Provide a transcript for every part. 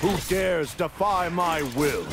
Who dares defy my will?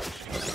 Let's go.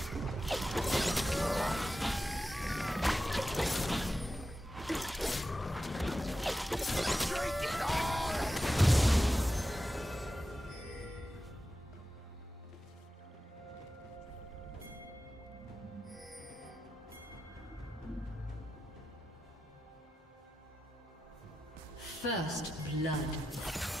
First blood.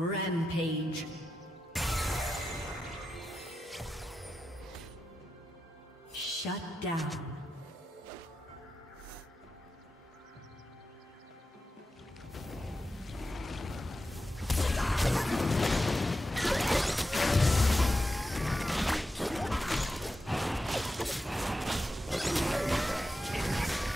Rampage. Shut down.